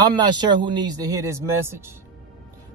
I'm not sure who needs to hear this message,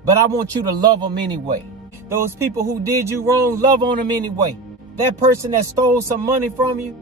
but I want you to love them anyway. Those people who did you wrong, love on them anyway. That person that stole some money from you,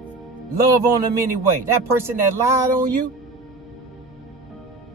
love on them anyway. That person that lied on you,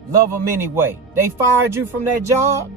love them anyway. They fired you from that job,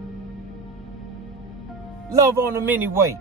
love on them anyway.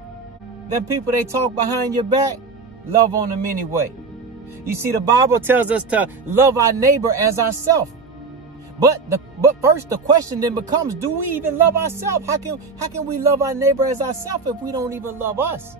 Them people they talk behind your back, love on them anyway. You see, the Bible tells us to love our neighbor as ourselves. But the but first the question then becomes, do we even love ourselves? How can how can we love our neighbor as ourselves if we don't even love us?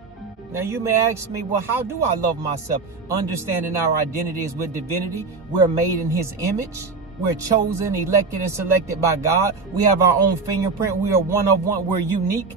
Now you may ask me, well, how do I love myself? Understanding our identity is with divinity. We're made in his image. We're chosen, elected, and selected by God. We have our own fingerprint. We are one of one. We're unique.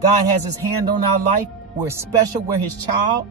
God has his hand on our life. We're special. We're his child.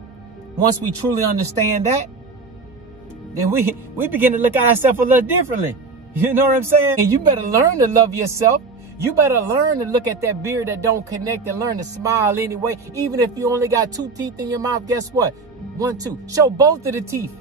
Once we truly understand that, then we, we begin to look at ourselves a little differently. You know what I'm saying? And you better learn to love yourself. You better learn to look at that beard that don't connect and learn to smile anyway. Even if you only got two teeth in your mouth, guess what? One, two. Show both of the teeth.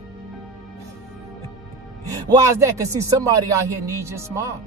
Why is that? Because see, somebody out here needs your smile.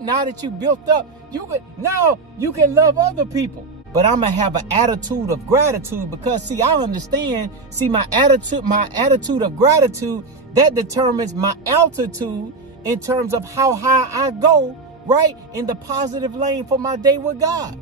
Now that you built up, you can now you can love other people. But I'm gonna have an attitude of gratitude because see, I understand. See, my attitude, my attitude of gratitude, that determines my altitude in terms of how high I go, right? In the positive lane for my day with God.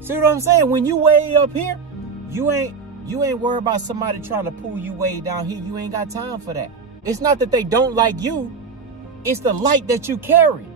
See what I'm saying? When you way up here, you ain't you ain't worried about somebody trying to pull you way down here. You ain't got time for that. It's not that they don't like you. It's the light that you carry.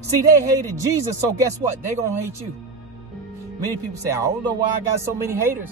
See, they hated Jesus, so guess what? They gonna hate you. Many people say, I don't know why I got so many haters.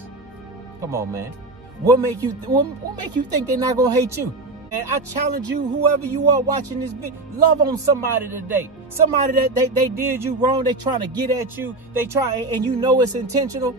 Come on, man. What make you what, what make you think they're not gonna hate you? And I challenge you, whoever you are watching this video, love on somebody today. Somebody that they, they did you wrong, they trying to get at you, they try, and you know it's intentional.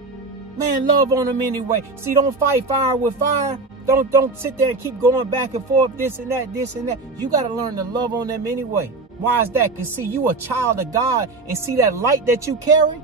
Man, love on them anyway. See, don't fight fire with fire. Don't don't sit there and keep going back and forth, this and that, this and that. You got to learn to love on them anyway. Why is that? Because see, you a child of God and see that light that you carry?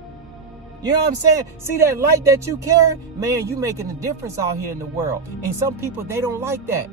You know what I'm saying? See that light that you carry? Man, you making a difference out here in the world. And some people, they don't like that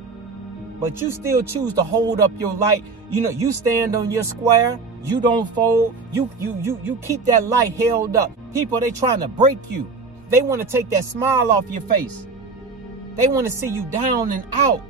but you still choose to hold up your light. You know, you stand on your square, you don't fold, you you you you keep that light held up. People they trying to break you. They want to take that smile off your face. They want to see you down and out.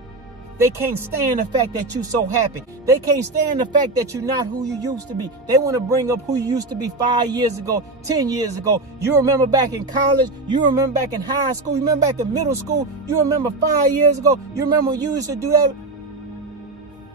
They can't stand the fact that you're so happy. They can't stand the fact that you're not who you used to be. They want to bring up who you used to be five years ago, 10 years ago. You remember back in college. You remember back in high school. You remember back in middle school. You remember five years ago. You remember you used to do that?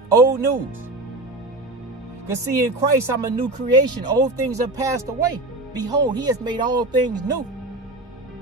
Old news. Because see, in Christ, I'm a new creation. Old things have passed away. Behold, he has made all things new.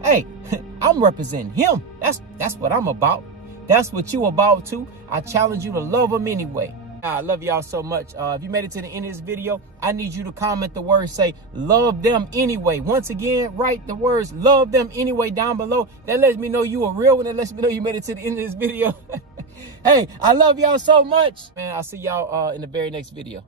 Hey, I'm representing him. That's that's what I'm about that's what you about to. I challenge you to love them anyway. I love y'all so much. Uh, if you made it to the end of this video, I need you to comment the words, say, love them anyway. Once again, write the words, love them anyway down below. That lets me know you are real and that lets me know you made it to the end of this video. hey, I love y'all so much. Man, I'll see y'all uh, in the very next video.